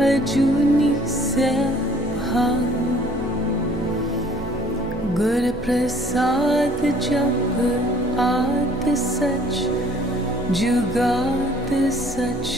अजूनी से भंग गुर प्रसाद जप आत सच, जुगात सच,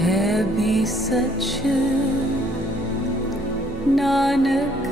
है भी सच। नानक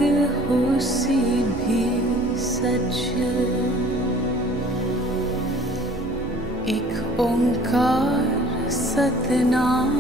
होसी भी सच। एक ओंकार सतनाम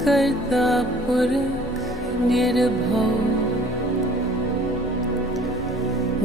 करता पुरख निर्भव।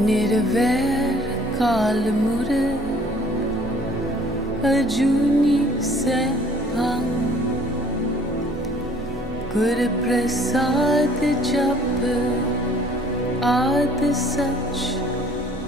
निर्वैर काल मुर अजूनी से गुर प्रसाद जप आद सच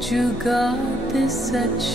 जुगाद सच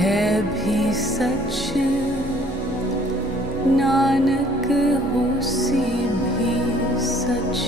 है भी सच। नानक होसी भी सच।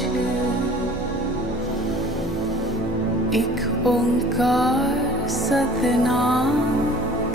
एक ओंकार सतनाम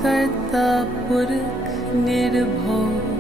करता पुरख निर्भव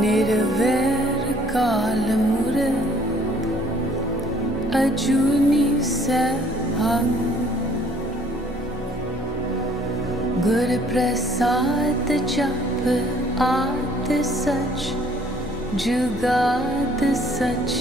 निर्वैर काल मुर अजूनी से भंग गुर प्रसाद जप आद सच जुगाद सच।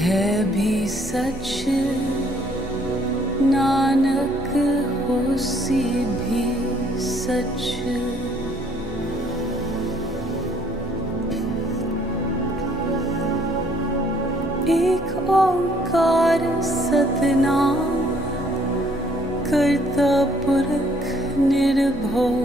है भी सच नानक होसी भी सच। एक ओंकार सतनाम करता पुरख निर्भव।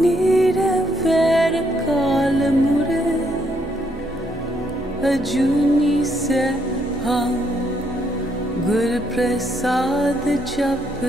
निरवैर काल मुर अजूनी से भंग गुर प्रसाद जप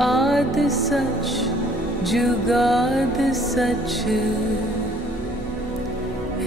आद सच, जुगाद सच।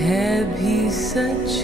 है भी सच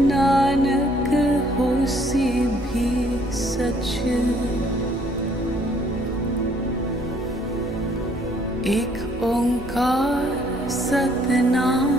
नानक होसी भी सच। एक ओंकार सतनाम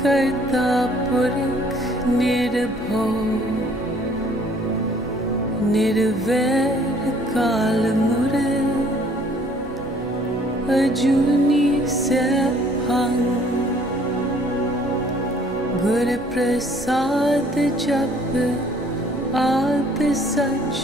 करता पुरख निर्भव निर्वैर काल मुर अजूनी से भंग प्रसाद जप आद सच,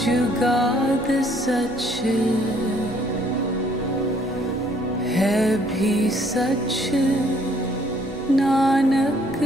जुगाद सच। है भी सच, नानक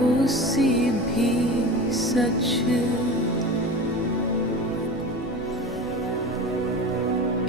होसी भी सच।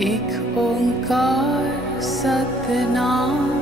एक ओंकार सतनाम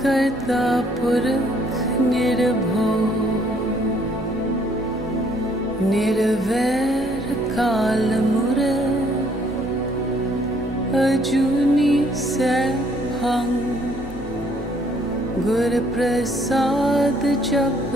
करता पुरख निर्भव निर्वैर काल मुर अजूनी से भंग गुर प्रसाद जप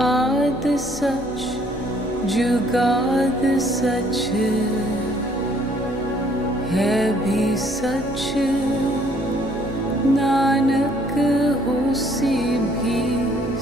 आद सच जुगाद सच। है भी सच नानक होसी भी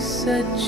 सच।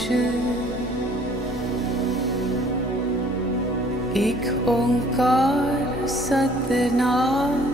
एक ओंकार सतनाम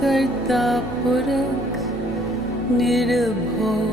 करता पुरख निर्भव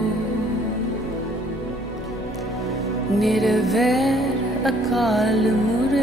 निर्वैर अकाल मुर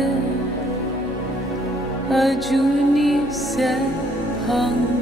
अजूनी से भंग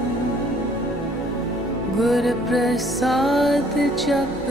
गुर प्रसाद जप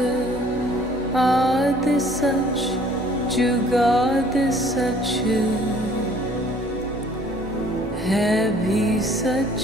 आद सच जुगाद सच। है भी सच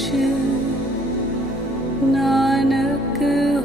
नानक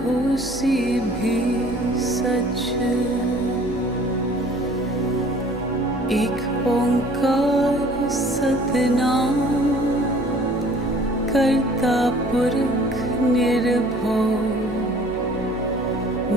होसी भी सच। एक ओंकार सतनाम करता पुरख निर्भव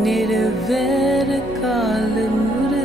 निर्वैर काल मुर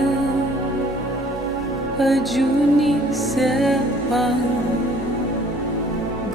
अजूनी से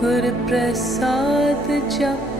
गुर प्रसाद जप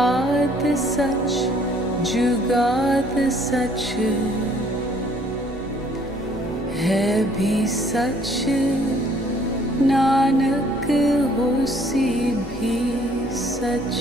आद सच जुगाद सच। है भी सच नानक होसी भी सच।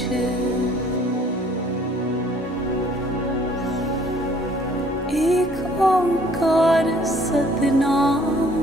एक ओंकार सतनाम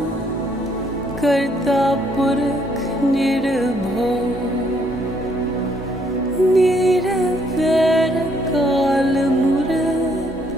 करता पुरख निर्भो निरवैर काल मुरत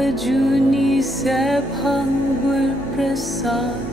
अजूनी सैभंगुर प्रसाद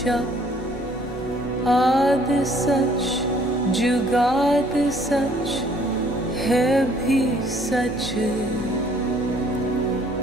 जप आद सच जुगाद सच है भी सच।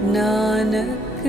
नानक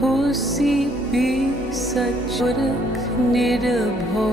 होसी भी सचुरख निर्भो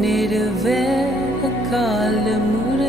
निर्वैर काल मुर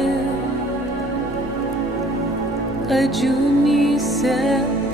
अजूनी से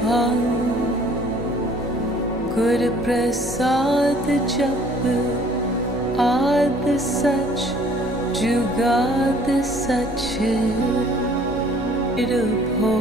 भांग गुर प्रसाद जप आद सच जुगाद सच निर्भो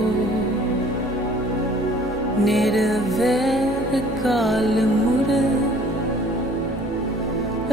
निर्वैर काल मुर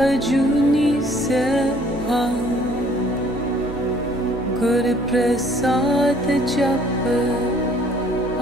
अजूनी से गुर प्रसाद जप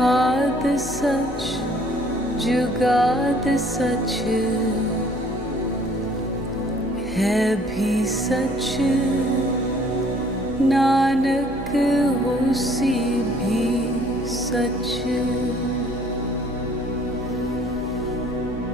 आद सच जुगाद सच है भी सच। नानक होसी भी सच।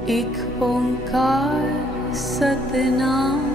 एक ओंकार सतनाम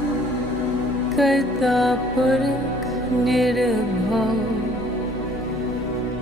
करता पुरख निर्भव।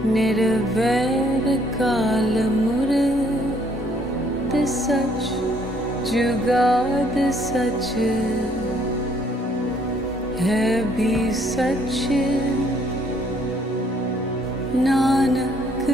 निर्वैर काल मुरत सच जुगाद सच है भी सच। नानक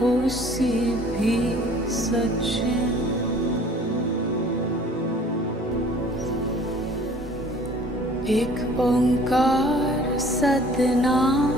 होसी भी सच। एक ओंकार सतनाम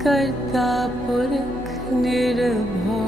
करता पुरख निर्भो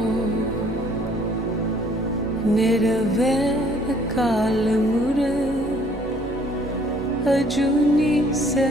निर्वैर काल मुर, अजूनी से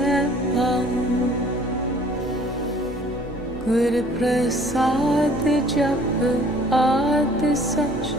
गुर प्रसाद जप आद सच,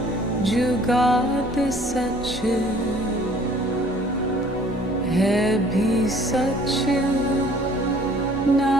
जुगाद सच। है भी सच नानक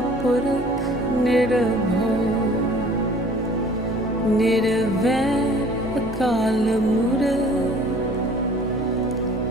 पुरख निर्भो। निर्वैर काल मुर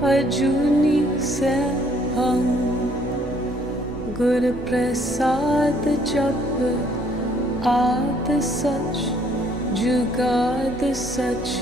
अजूनी से हम गुर प्रसाद जप। आद सच। जुगाद सच।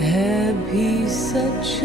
है भी सच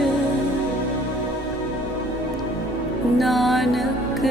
नानक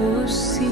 होसी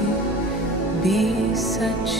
भी सच।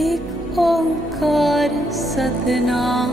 एक ओंकार सतनाम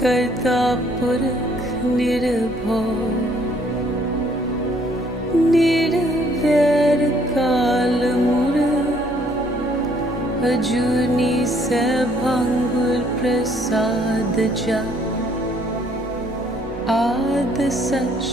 करता पुरख निर्भो निर्वैर काल मुर अजूनी से भंगुर प्रसाद जा। आद सच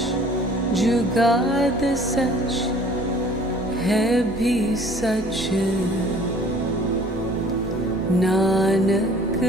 जुगाद सच है भी सच। नानक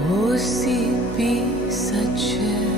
होसी भी सच। एक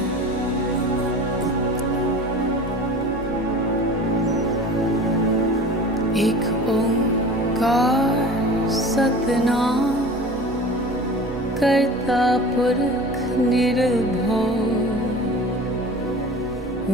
ख निर्भो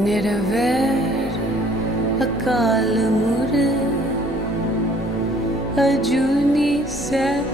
निर्वैर अकल अजुनि सङ्गप्रसाद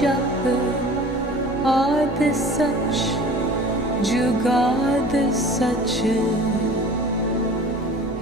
जाद सच जुगाद सच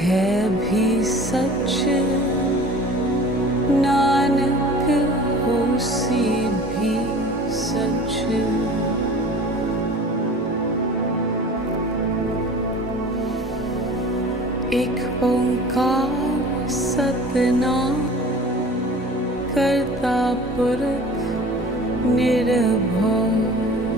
हे भी सच ना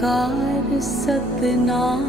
ओंकार सतनाम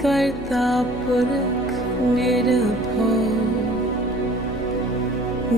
करता पुरख निर्भव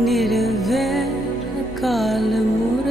निर्वैर काल मुर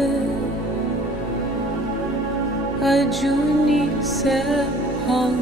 अजूनी सैभं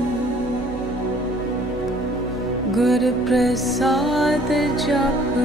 गुर प्रसाद जप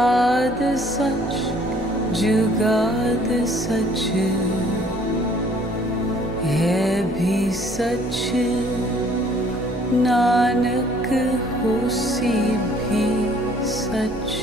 आद सच जुगाद सच है भी सच। नानक होसी भी सच।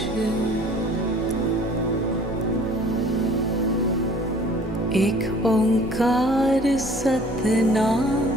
एक ओंकार सतनाम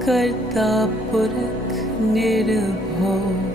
करता पुरख निर्भव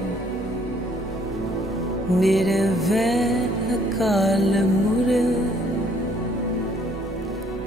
निर्वैर काल मुर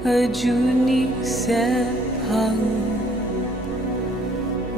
अजूनी सैभं।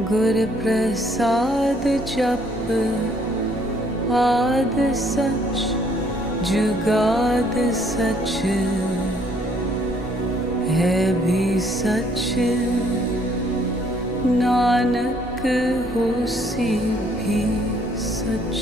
गुर प्रसाद जप आद सच जुगाद सच। है भी सच नानक होसी भी सच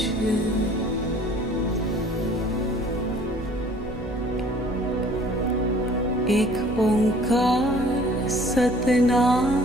एक ओंकार सतनाम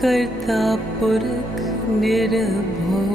करता पुरख निर्भव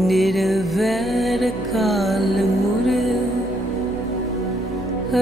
निर्वैर काल मुर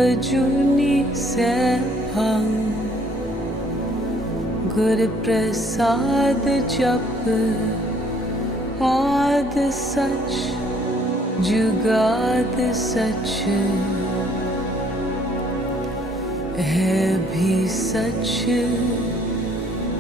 अजूनी सैभं गुर प्रसाद जप आद सच जुगाद सच है भी सच?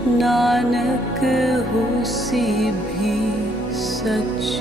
नानक होसी भी सच?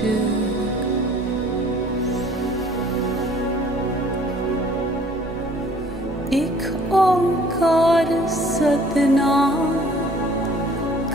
एक ओंकार सतनाम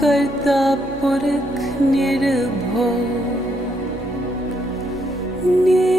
करता पुरख निर्भव निरवैर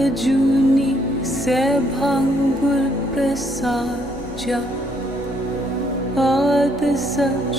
अजूनी सैभंगुर प्रसाद आद सच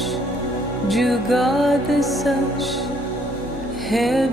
जुगाद सच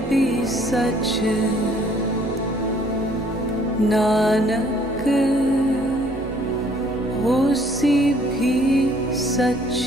भी सच। नानक होसी भी सच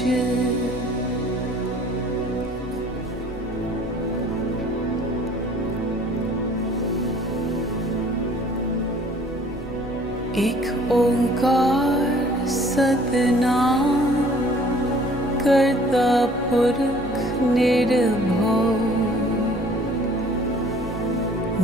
एक ओंकार सतनाम करता पुरख निर्भव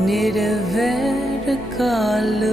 निर्वैर काल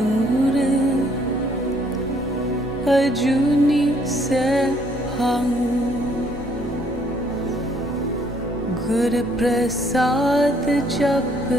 प्रसाद जप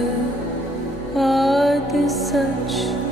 आद सच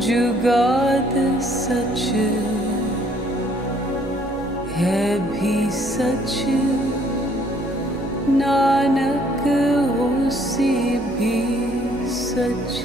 जुगाद सच है भी सच। नानक होसी भी सच।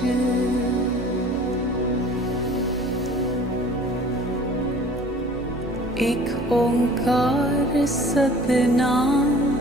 एक ओंकार सतनाम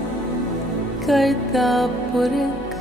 करता पुरख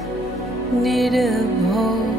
निर्भव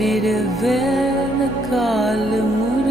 निर्वैर काल मुर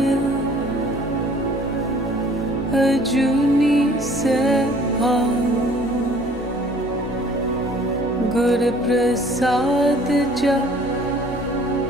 अजूनी से गुर प्रसाद जप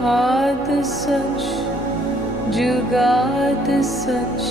आद सच जुगाद सच।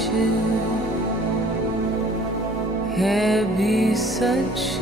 है भी सच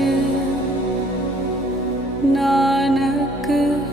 नानक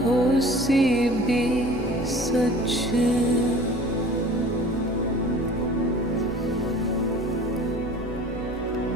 होसी भी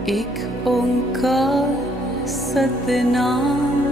एक ओंकार सतनाम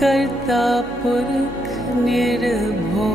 करता पुरख निर्भो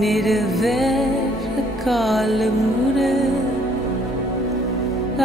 निर्वैर काल मुर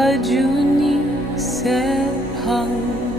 अजूनी से भंग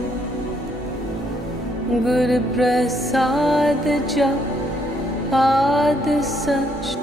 गुर प्रसाद जप आद सच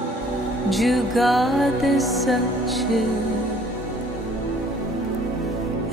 जुगाद सच।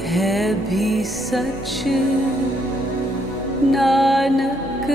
है भी सच नानक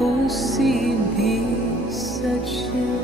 होसी भी सच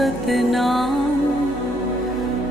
सतनाम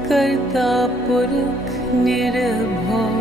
करता पुरख निर्भव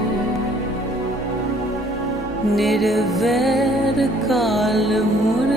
निर्वैर काल मुर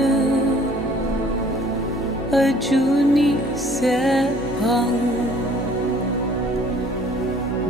अजूनी से भंग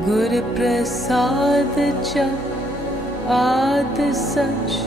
गुर प्रसाद जप आद सच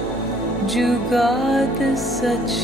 जुगाद सच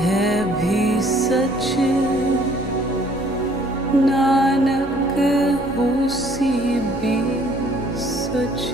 है भी सच। नानक होसी भी सच।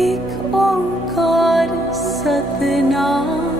एक ओंकार सतनाम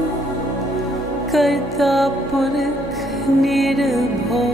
करता पुरख निर्भो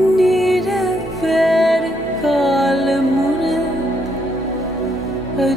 निरवैर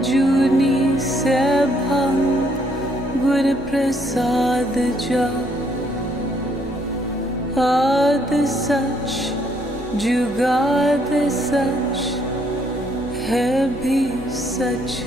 अजूनी से भंग गुर प्रसाद जा। आद सच जुगाद सच है भी सच।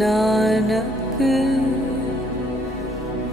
नानक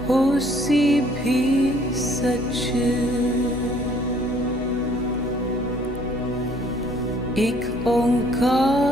होसी भी सच। एक ओंकार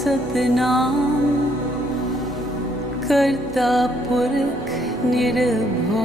सतनाम करता पुरख निर्भो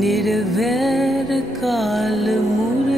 निर्वैर काल मुर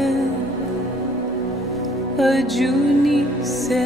अजूनी से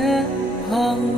भंग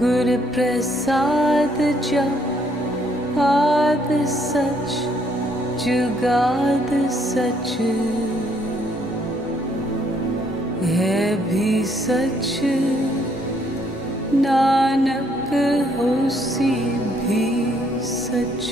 गुर प्रसाद जप आद सच जुगाद सच है भी सच। नानक होसी भी सच।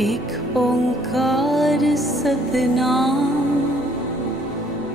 एक ओंकार सतनाम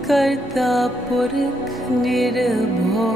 करता पुरख निर्भो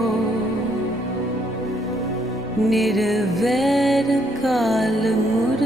निर्वैर काल मुर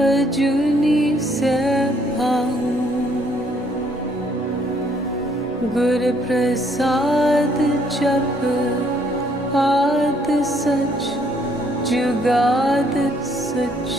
अजूनी गुर प्रसाद जप आद सच जुगाद सच।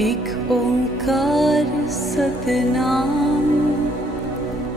एक ओंकार सतनाम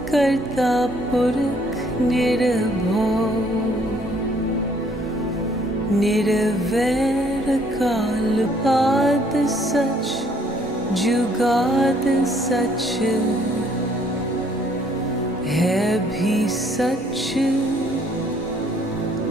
करता पुरख निर्भो निर्वैर काल पाद सच जुगाद सच। है भी सच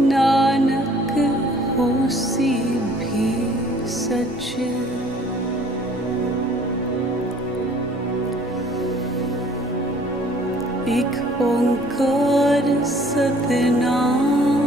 नानक होसी भी सच। एक ओंकार सतनाम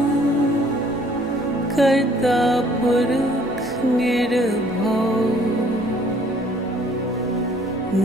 करता पुरख निर्भव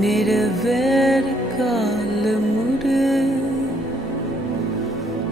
निर्वैर काल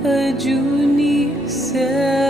अजूनी सेभंग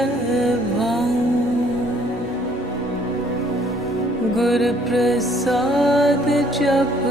गुर प्रसाद जप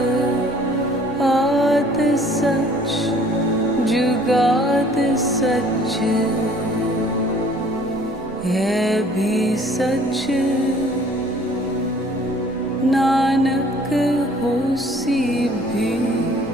आद सच जुगाद सच है भी सच। नानक होसी भी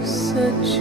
सच।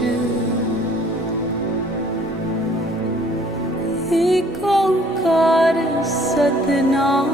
एक ओंकार सतनाम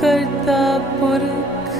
करता पुरख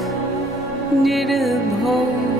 निर्भव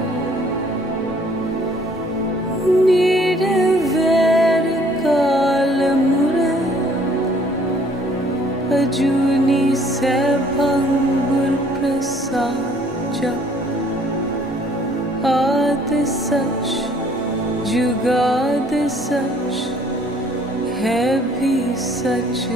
है भी सच।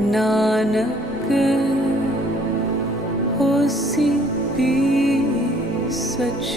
नानक होसी भी सच।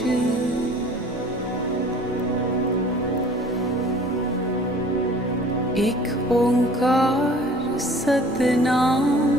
एक ओंकार सतनाम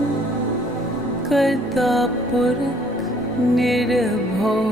करता पुरख निर्भव।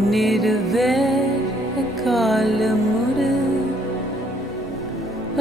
निर्वैर काल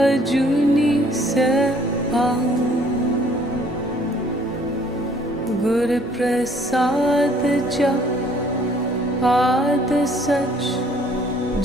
अजूनी सभांग गुर प्रसाद जप आद सच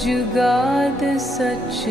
जुगाद सच।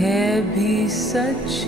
है भी सच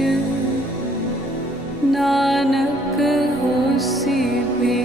नानक होसी भी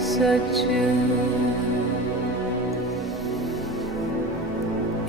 सच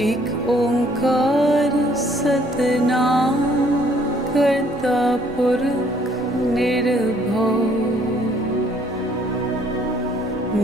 एक ओंकार सतनाम करता पुरख निर्भव।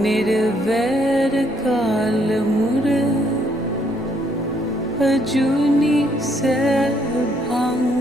निर्वैर काल मुर अजूनी सैभंग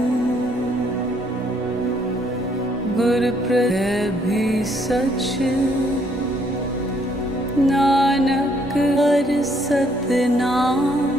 प्रद भी सच। नानक हर सतनाम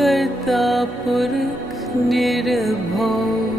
करता पुरख निर्भव।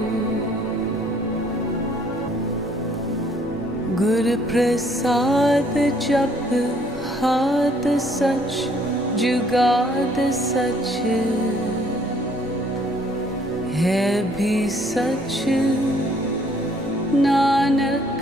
गुर प्रसाद जप हाथ सच, जुगाद सच। है भी सच, नानक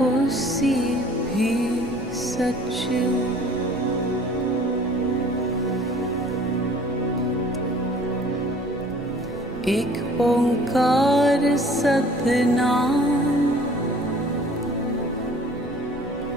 होसी भी सच। एक ओंकार सतनाम।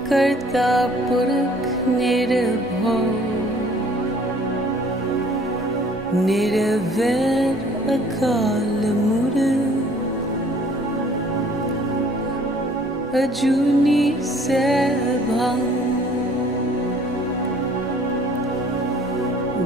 करता पुरख निर्भव। निर्वैर अकाल मुर। अजूनी सैभंग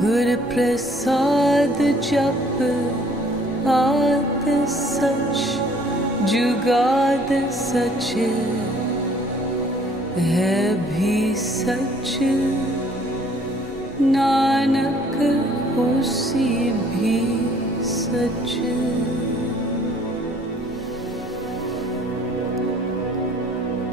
गुर प्रसाद जप आद सच, जुगाद सच है भी सच। नानक होसी भी सच।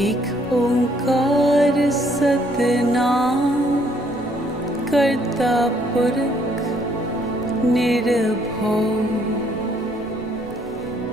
एक ओंकार सतनाम करता पुरख निर्भव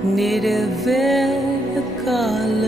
निर्वैर काल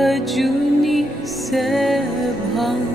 अजूनी सैभंग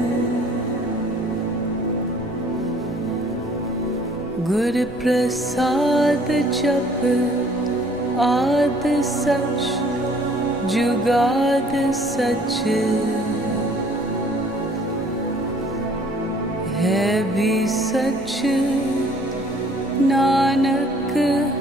गुर प्रसाद जप आद सच जुगाद सच। है भी सच नानक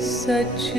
सच।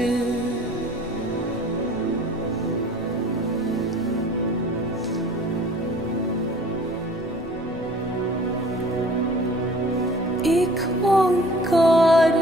ओंकार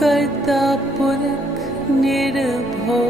करता पुरख निर्भो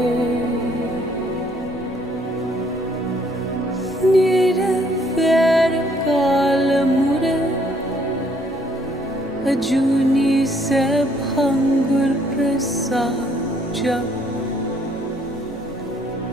अजूनी से भंगुर प्रसाद जप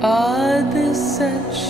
आद सच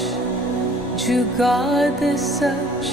जुगाद सच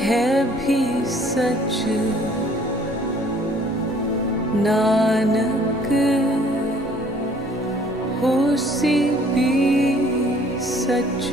है भी सच। नानक होसी भी सच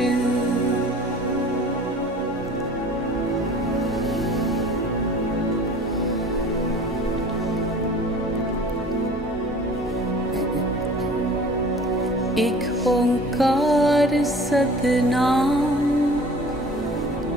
सतनाम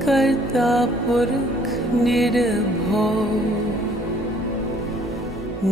करता पुरख निर्भो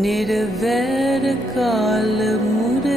निर्वैर काल मुर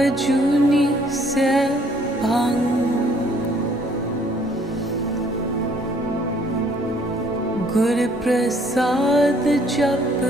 अजूनी से भंग गुर प्रसाद जप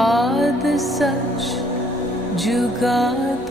आद सच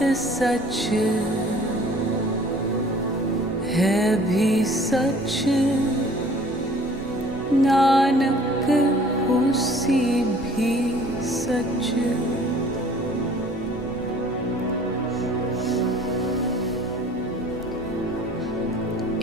सच है भी सच। नानक उसी भी सच।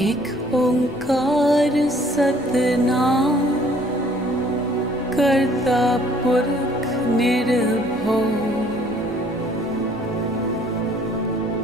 एक ओंकार सतनाम करता पुरख निर्भो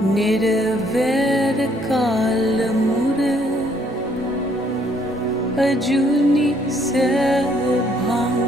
निर्वैर काल मुर अजूनी से भंग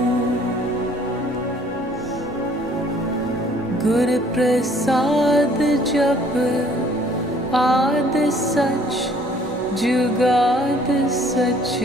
गुर प्रसाद जप आद सच जुगाद सच।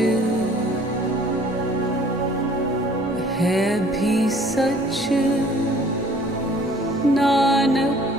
है भी सच नानक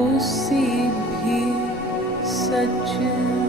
उसी भी सच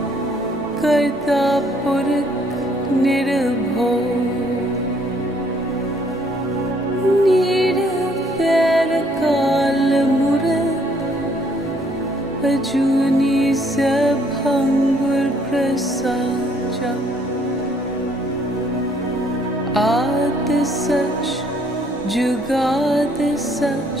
सच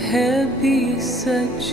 है सच।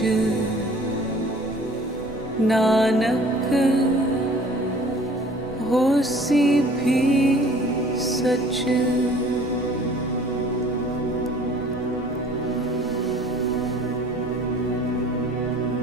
नानक होसी भी सच।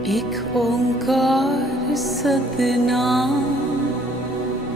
एक ओंकार सतनाम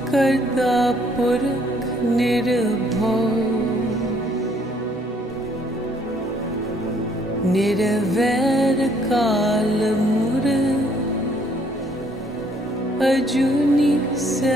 करता पुरख निर्भो निर्वैर काल मुर अजूनी से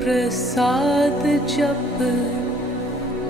प्रसाद जप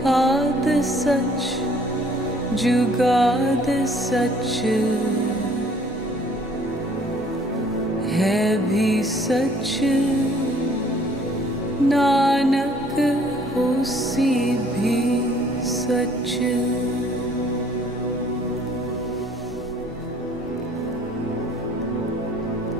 आद सच जुगाद सच। है भी सच नानक होसी भी सच।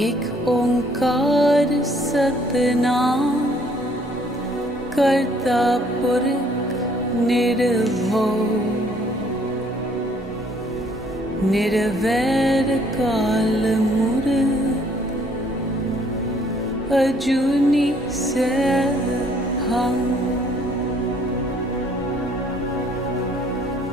एक ओंकार सतनाम करता पुरख निर्भो निर्वैर काल मुर अजूनी से हम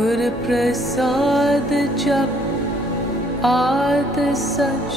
गुर प्रसाद जप आद सच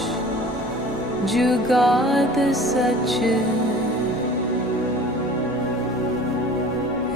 जुगाद सच।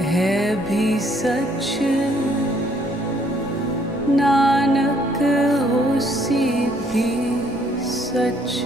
है भी सच नानक होसी भी सच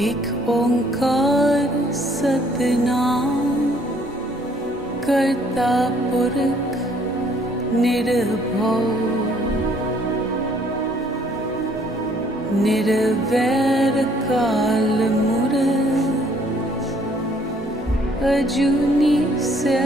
एक ओंकार सतनाम करता पुरख निर्भव। निर्वैर काल मुर अजूनी से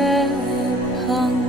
भंग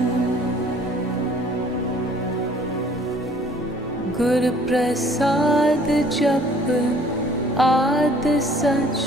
गुर प्रसाद जप आद सच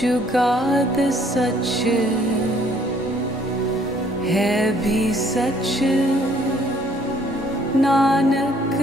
जुगाद सच है भी सच। नानक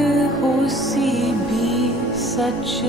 होसी भी सच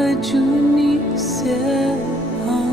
अजूनी से हम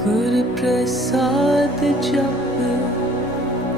गुर प्रसाद जप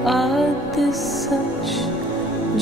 आद सच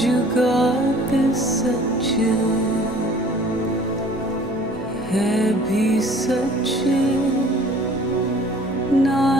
जुगाद सच है भी सच नानक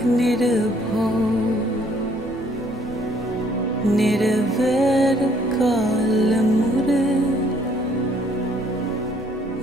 पुरख निर्भव निर्वैर काल मुर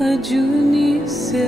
अजूनी से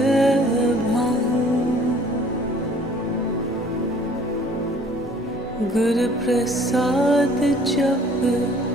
गुर प्रसाद जप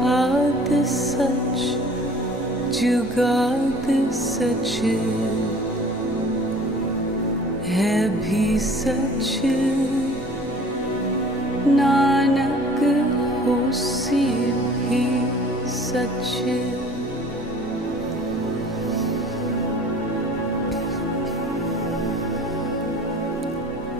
आद सच जुगाद सच। है भी सच नानक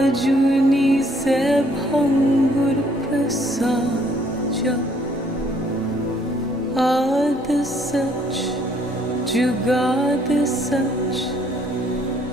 अजूनी से भंगुर प्रसाद आद सच जुगाद सच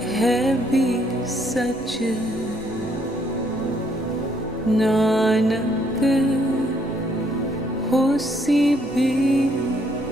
है सच। नानक होसी भी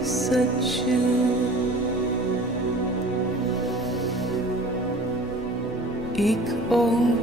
सच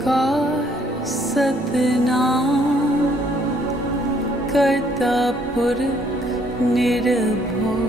ओंकार सतनाम करता पुरख निर्भव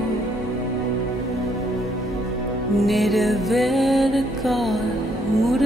निर्वैर काल मुर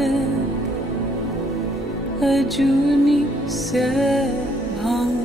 अजूनी से भंग।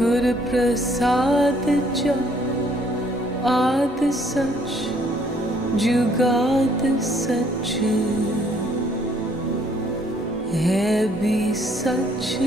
गुर प्रसाद जप आद सच जुगात सच है भी सच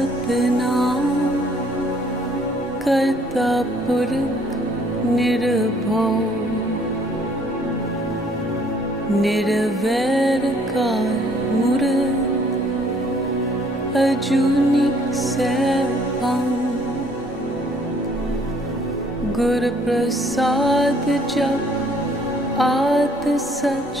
गुर प्रसाद जप आद सच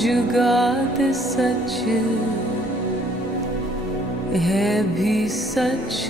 जुगाद सच। है भी सच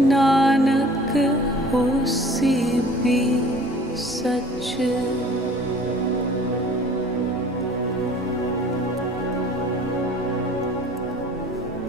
नानक होसी भी सच।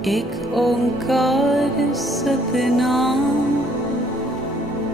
एक ओंकार सतनाम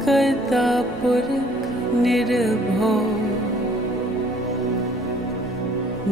करता पुरख निर्भव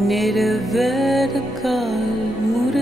निर्वैर काल मुर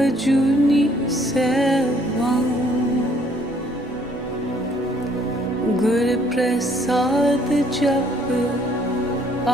अजूनी सैवां गुर प्रसाद जप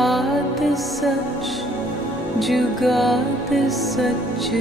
आद सच जुगाद सच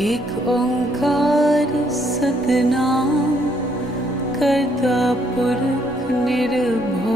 एक ओंकार सतनाम करता पुरख निर्भव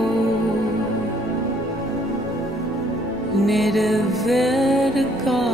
निर्वैर काल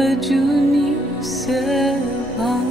अजूनी सैभं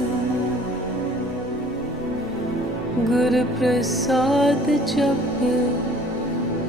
गुर प्रसाद जप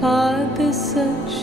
आद सच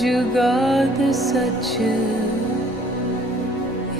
जुगाद सच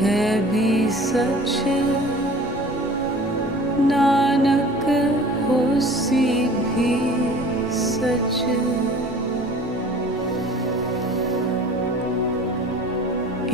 है भी सच नानक होसी भी सच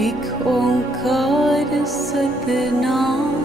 एक ओंकार सतनाम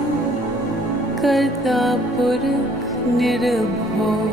करता पुरख निर्भव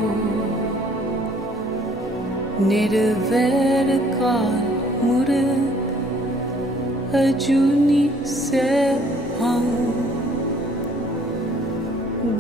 निर्वैर काल मुर अजूनी सैभं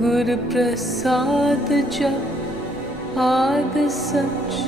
गुर प्रसाद जप आद सच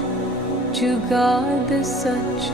जुगाद सच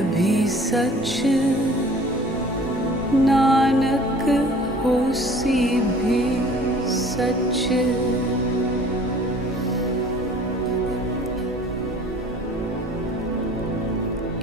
भी सच। नानक होसी भी सच।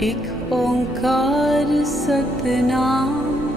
एक ओंकार सतनाम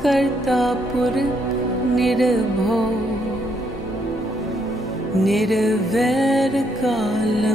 करता पुरख निर्भव। निर्वैर काल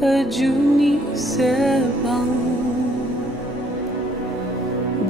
अजूनी सैभं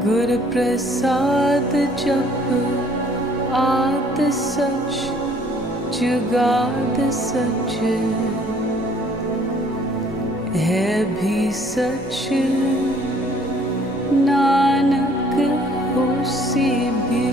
गुर प्रसाद जप आद सच जुगाद सच। है भी सच नानक होसी भी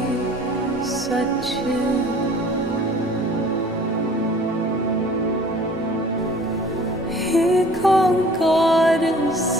सच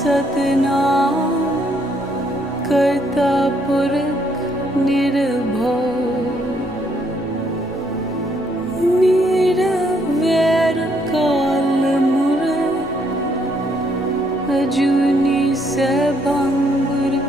सतनाम करता पुरख निर्भव निरवैर काल मुर अजूनी सैभंगुर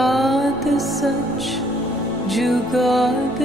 आद सच, जुगाद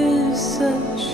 सच,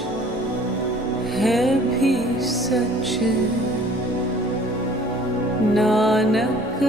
है भी सच। नानक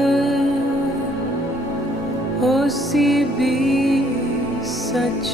होसी भी सच।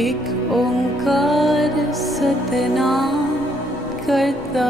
एक ओंकार सतनाम करता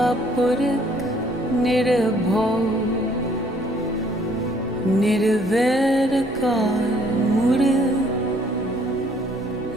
निर्वैर काल मुर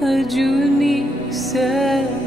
अजूनी सैभं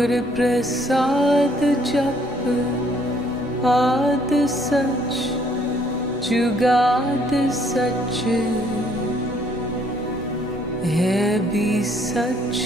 गुर प्रसाद जप आद सच जुगाद सच। है भी सच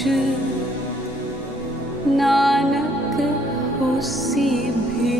नानक होसी भी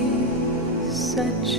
सच।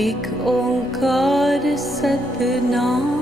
एक ओंकार सतनाम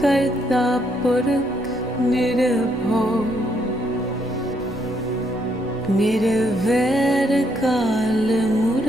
करता पुरख निर्भव निर्वैर काल मुर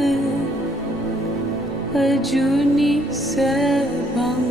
अजूनी सैभं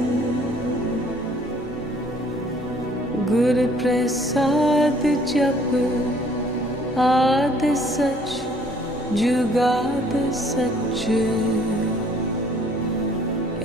गुर प्रसाद जप आद सच जुगाद सच।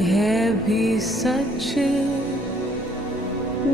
है भी सच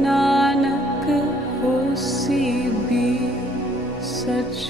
नानक होसी भी सच।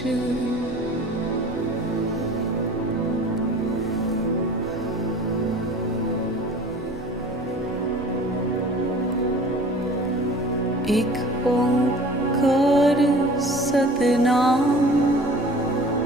एक ओंकार सतनाम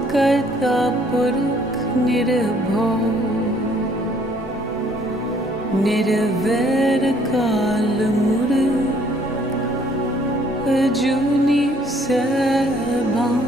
करता पुरख निर्भव। निर्वैर काल मुर अजूनी सैभं।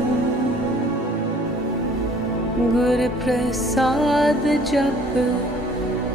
गुर प्रसाद जप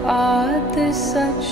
आद सच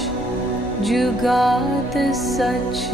जुगाद सच।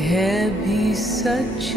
है भी सच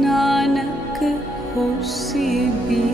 नानक होसी भी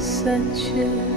सच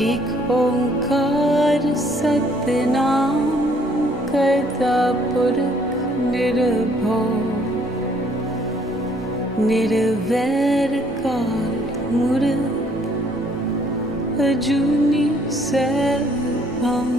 एक ओंकार सतनाम करता पुरख निर्भव निर्वैर काल मुर अजूनी सैभं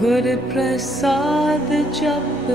गुर प्रसाद जप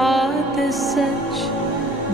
आद सच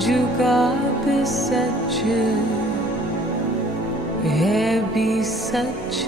जुगाद सच है भी सच।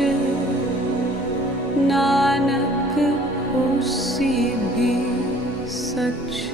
नानक होसी भी सच।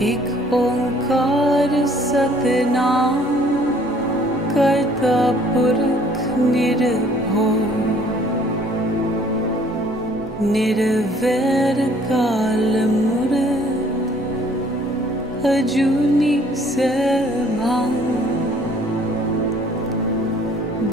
एक ओंकार सतनाम करता पुरख निर्भव अजूनी सैभं।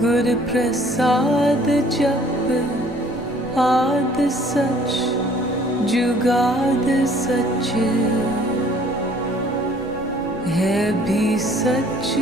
गुर प्रसाद जप आद सच जुगाद सच। है भी सच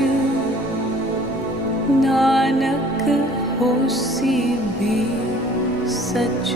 नानक होसी भी सच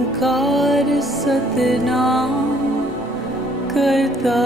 एक ओंकार सतनाम करता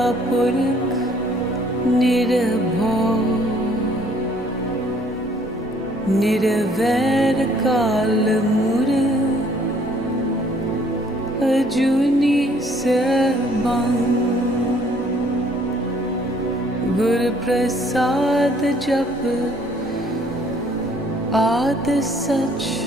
काल मुर अजूनी सैभं गुर प्रसाद जप आद सच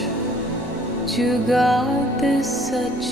जुगाद सच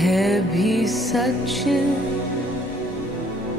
है भी सच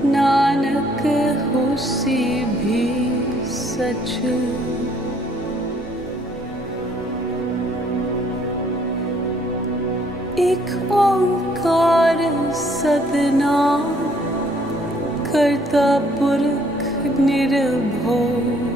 नानक होसी भी सच एक ओंकार सतनाम करता पुरख निर्भव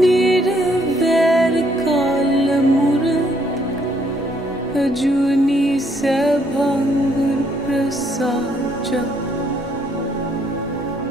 निर्वैर काल मूरत अजूनी सैभंग प्रसाद जप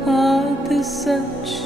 आद सच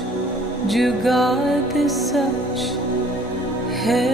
जुगाद सच है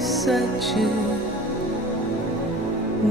सच।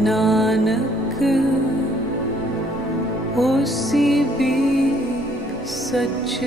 नानक होसी भी सच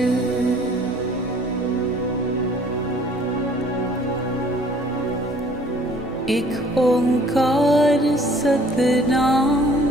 एक ओंकार सतनाम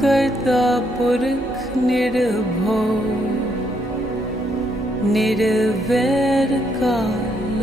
करता पुरख निर्भो निर्वैर काल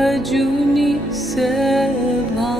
अजूनी सेवा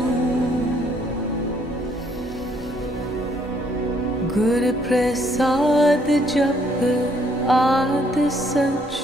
गुर प्रसाद जप आद सच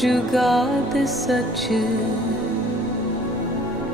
जुगाद सच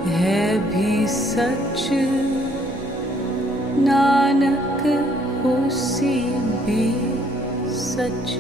है भी सच। नानक होसी भी सच।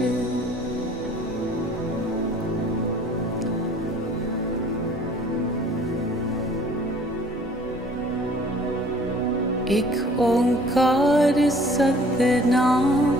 एक ओंकार सतनाम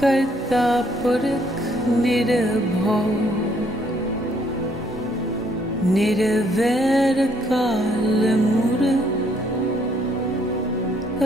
करता पुरख निर्भव निर्वैर काल मुर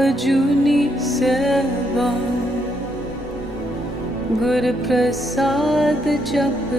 अजूनी सेवा। गुर प्रसाद जप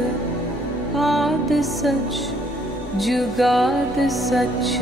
आद सच जुगाद सच।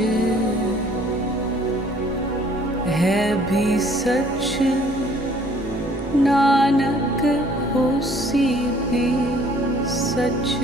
है भी सच नानक होसी भी सच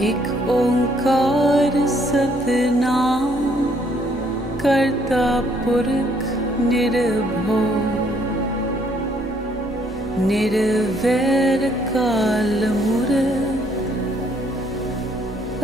एक ओंकार सतनाम करता पुरख निर्भो। निर्वैर काल मुर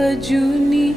अजूनी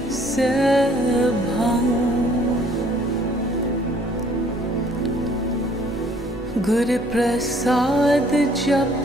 गुर प्रसाद जप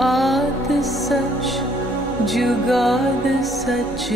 आद सच जुगाद सच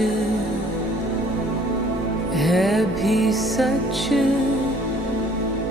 है भी सच।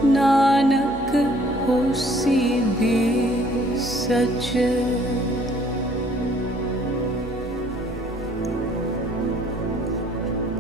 नानक होसी भी सच।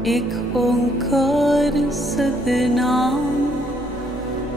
एक ओंकार सतनाम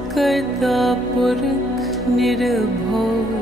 करता पुरख निर्भो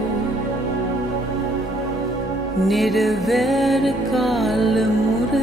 निर्वैर काल मुर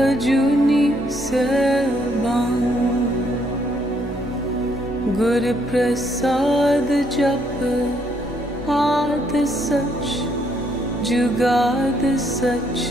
अजूनी सेवां गुर प्रसाद जप आद सच जुगाद सच।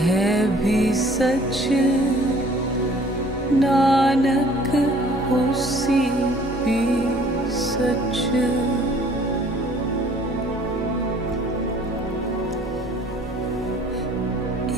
है भी सच नानक होसी भी सच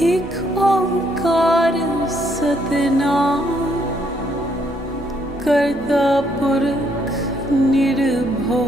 एक ओंकार सतनाम करता पुरख निर्भो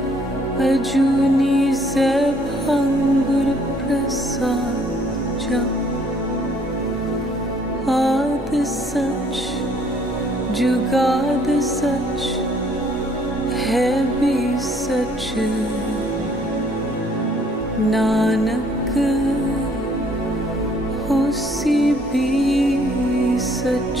सच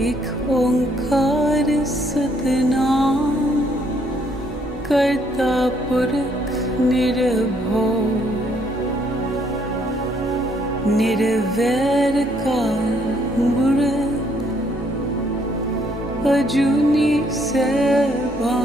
एक ओंकार सतनाम करता पुरख निर्भो मुरत अजूनी सेवा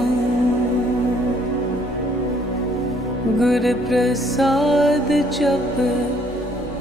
गुर प्रसाद जप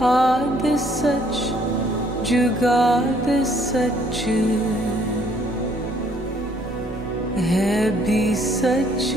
आद सच जुगाद सच। है भी सच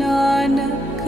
नानक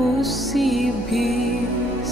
उसी भी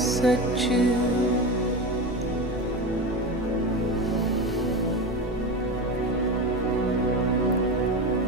सच।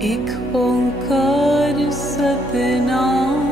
एक ओंकार सतनाम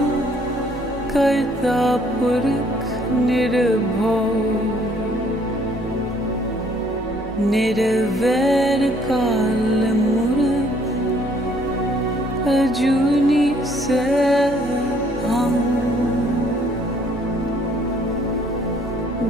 करता पुरख निर्भव निर्वैर काल मूर्त अजूनी से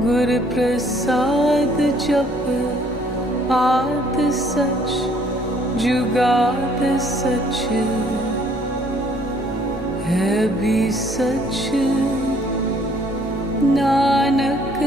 गुर प्रसाद जप आद सच जुगाद सच भी सच। नानक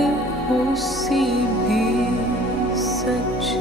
होसी भी सच।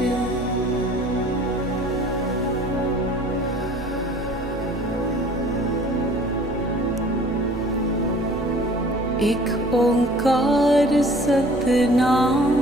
एक ओंकार सतनाम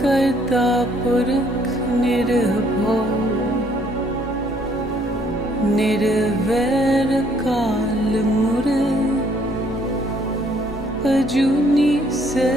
करता निर्भव निर्वैर काल मुर अजूनी से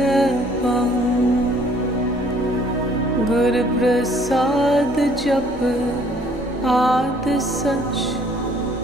गुर प्रसाद जप आद सच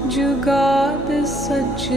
जुगाद सच।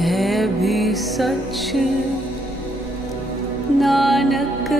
है भी सच नानक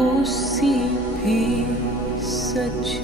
होसी भी सच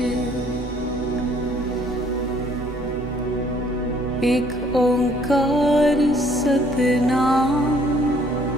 एक ओंकार सतनाम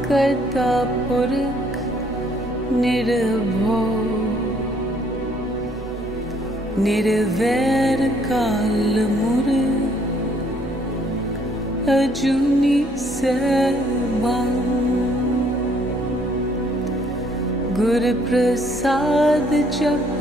करता पुरख निर्भव निर्वैर काल मुर अजूनी गुर प्रसाद जप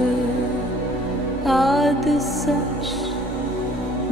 आद सच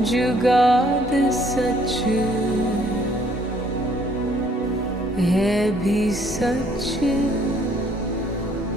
जुगाद सच। है भी सच।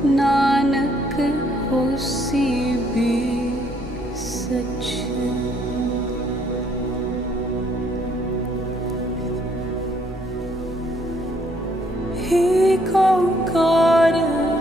नानक होसी भी सच।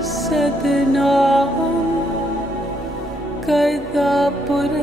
सतनाम करता पुरख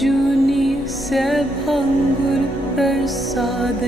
अजूनी सैभंगुर प्रसाद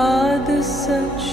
आद सच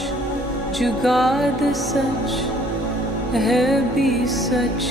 जुगाद सच है भी सच।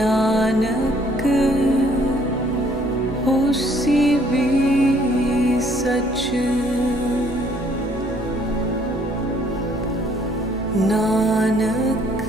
नानक होसी भी सच। नानक